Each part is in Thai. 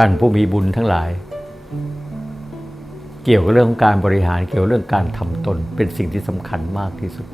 ท่านผู้มีบุญทั้งหลาย เกี่ยวกับเรื่องของการบริหารเกี่ยวกับเรื่องการทำตนเป็นสิ่งที่สำคัญมากที่สุด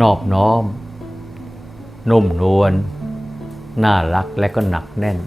นอบน้อมนุ่มนวลน่ารักและก็หนักแน่น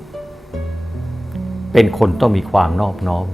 เป็นคนต้องมีความนอบน้อม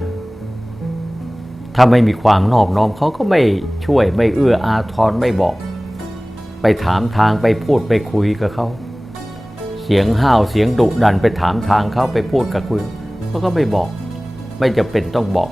ถ้าไม่มีความนอบน้อมเขาก็ไม่ช่วยไม่เอื้ออาทรไม่บอก ไปถามทางไปพูดไปคุยกับเขา เสียงห้าวเสียงดุดันไปถามทางเขาไปพูดกับคุยเขาก็ไม่บอก ไม่จะเป็นต้องบอก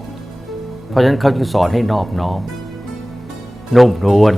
เพราะฉะนั้นเขาจึงสอนให้นอบน้อมนุ่มนวล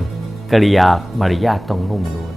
กริยามารยาทต้องนุ่มนวล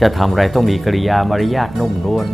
จะทำอะไรต้องมีกริยามารยาทนุ่มนวล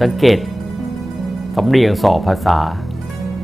สังเกตสำเนียงสอบภาษา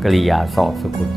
กริยาสอบสกุล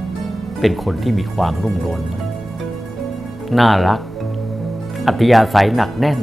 เป็นคนที่มีความนุ่มนวลน่ารัก อัธยาศัยหนักแน่น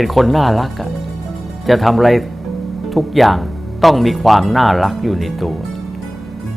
เป็นคนน่ารักอะจะทำอะไรทุกอย่างต้องมีความน่ารักอยู่ในตัว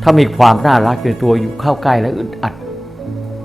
ถ้ามีความน่ารักอยู่ในตัวอยู่เข้าใกล้แล้วอึดอัด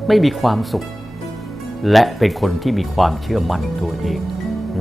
ไม่มีความสุข และเป็นคนที่มีความเชื่อมั่นตัวเอง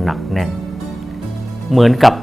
หนักแน่น เหมือนกับ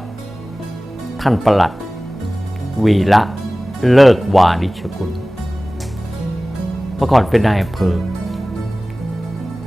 ท่านประหลัด วีระเลิกวานิชกุลเมื่อก่อนเป็นนายอำเภอ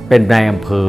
เป็นนายอำเภอ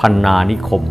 พันนานิคม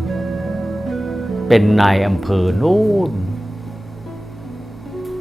เป็นนายอำเภอนู่น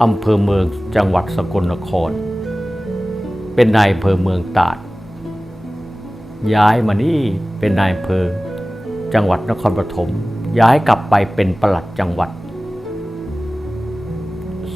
อำเภอเมืองจังหวัดสกลนคร เป็นนายอำเภอเมืองตาด ย้ายมานี่เป็นนายอำเภอจังหวัดนครปฐมย้ายกลับไปเป็นปลัดจังหวัด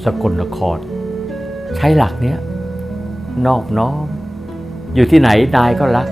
สกลนคร ใช้หลักเนี้ยนอบน้อมอยู่ที่ไหนนายก็รัก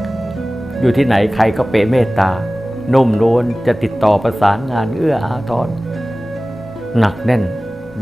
อยู่ที่ไหนใครก็เปรเมตตา นุ่มนวลจะติดต่อประสานงานเอื้ออาทรหนักแน่น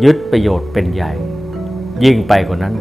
ยึดประโยชน์เป็นใหญ่ ยิ่งไปกว่านั้น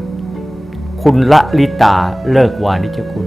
คุณละลิตาเลิกวานิชคุณ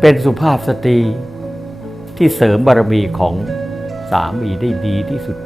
เป็นสุภาพสตรีที่เสริมบารมีของสามีได้ดีที่สุด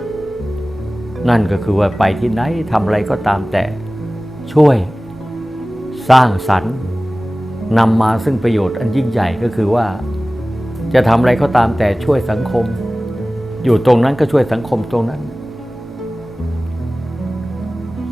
นั่นก็คือว่าไปที่ไหนทำอะไรก็ตามแต่ ช่วย สร้างสรรค์นำมาซึ่งประโยชน์อันยิ่งใหญ่ก็คือว่า จะทำอะไรก็ตามแต่ช่วยสังคม อยู่ตรงนั้นก็ช่วยสังคมตรงนั้น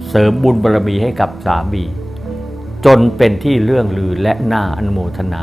เสริมบุญบารมีให้กับสามี จนเป็นที่เรื่องลือและน่าอนุโมทนา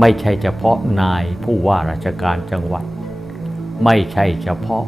ไม่ใช่เฉพาะนายผู้ว่าราชการจังหวัด ไม่ใช่เฉพาะ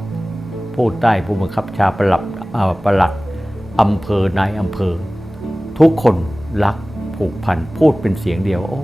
ผู้ใต้ผู้บังคับชาประหลัดอ่าประหลัดอำเภอนายอำเภอ ทุกคนรักผูกพันพูดเป็นเสียงเดียวโอ้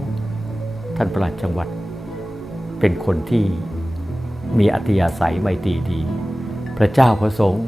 ท่านประหลัดจังหวัด เป็นคนที่มีอัธยาศัยไมตรีดี พระเจ้าพระสงฆ์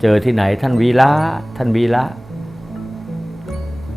เจอที่ไหนท่านวีระท่านวีระ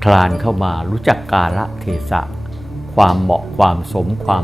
คลานเข้ามารู้จักกาละเทศะ ความเหมาะความสมความ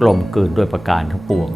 กลมกลืนด้วยประการทั้งปวง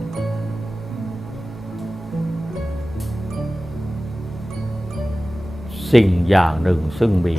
สิ่งอย่างหนึ่งซึ่งมี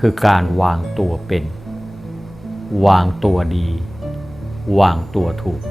คือการวางตัวเป็น วางตัวดี วางตัวถูก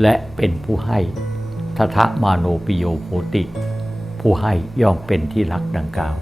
และเป็นผู้ให้ทัทะมาโนปิโยโพติ ผู้ให้ย่อมเป็นที่รักดังกล่าว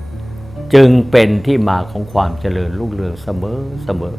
จึงเป็นที่มาของความเจริญรุ่งเรืองเสมอเสมอ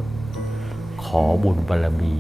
ขอบุญบารมี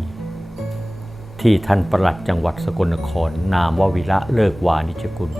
ที่ท่านประหลัดจังหวัดสกลนครนามว่าวิระเลิกวานิชกุล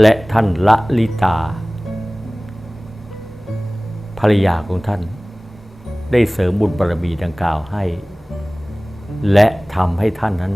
และท่านละลิตา ภรรยาของท่านได้เสริมบุญบารมีดังกล่าวให้ และทำให้ท่านนั้น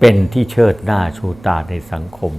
เป็นที่เชิดหน้าชูตาในสังคม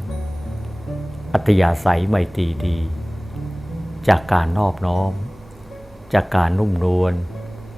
อัตยาศัยไมตรีดี จากการนอบน้อม จากการนุ่มนวล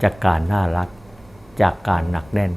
จากการน่ารัก จากการหนักแน่น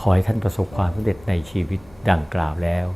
ขอให้ท่านประสบความสำเร็จในชีวิตดังกล่าวแล้ว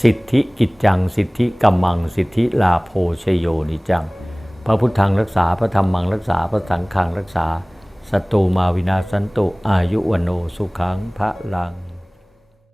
สิทธิกิจจัง สิทธิกัมมัง สิทธิลาโพชโยนิจัง พระพุทธังรักษาพระธรรมังรักษาพระสังฆังรักษา สตูมาวินาสันตุ อายุวโนสุขังพระลัง